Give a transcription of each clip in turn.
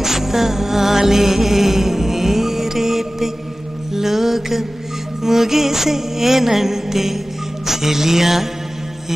మరిపిస్తాలే రేపే లోకం ముగిసేనంటే చెలియా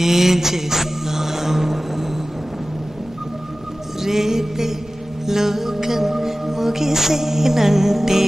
ఏం చేస్తావు? రేపే లోకం ముగిసేనంటే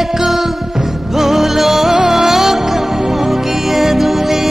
వరకు భూలోకం ముగియదులే.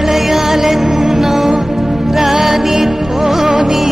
ప్రళయాలెన్నో రాని పోని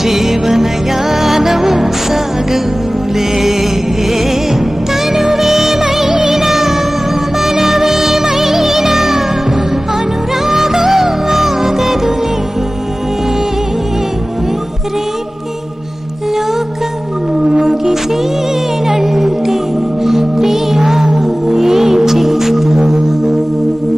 జీవనయానం సాగులే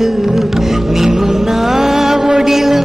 వందనమంటూ నిన్ను నా ఒడిలో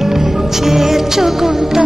చేర్చుకుంటా.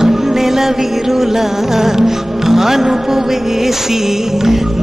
అన్నెల వీరుల పానుపు వేసి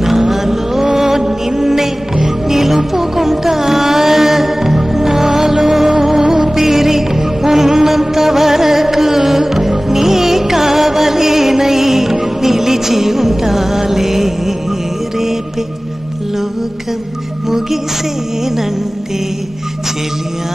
నాలో నిన్నే నిలుపుకుంటా. నాలో ఊపిరి ఉన్నంత వరకు నీ కావలేనై నిలిచి ఉంటాలే రేపే లోకం ముగిసేనంటే చెలియా